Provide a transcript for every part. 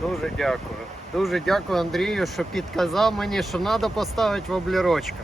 Дуже дякую. Дуже дякую Андрію, що підказав мені, що треба поставити воблерочка.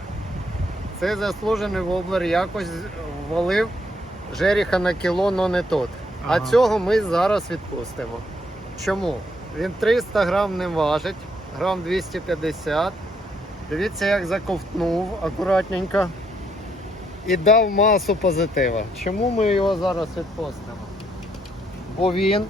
Цей заслужений воблер якось ввалив жеріха на кіло, але не тот. А цього ми зараз відпустимо. Чому? Він 300 грам не важить, грам 250. Дивіться, як заковтнув акуратненько. І дав масу позитива. Чому ми його зараз відпустимо? Бо він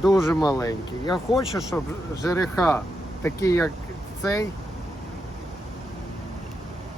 дуже маленький. Я хочу, щоб жереха, такі як цей.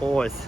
Ось.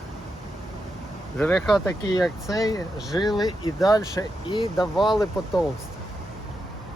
Жереха такі, як цей, жили і далі, і давали потомство.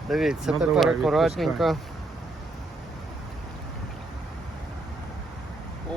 Дивіться, Ну, тепер давай, акуратненько.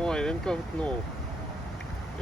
Ой, він ковтнув.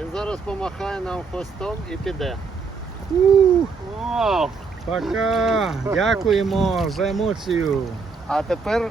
Він зараз помахає нам хвостом і піде. Вау! Пока. Дякуємо за емоцію. А тепер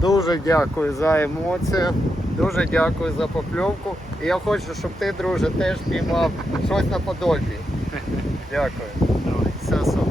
дуже дякую за емоцію, дуже дякую за покльовку. І я хочу, щоб ти, друже, теж піймав щось на подобі. Дякую. Все супер.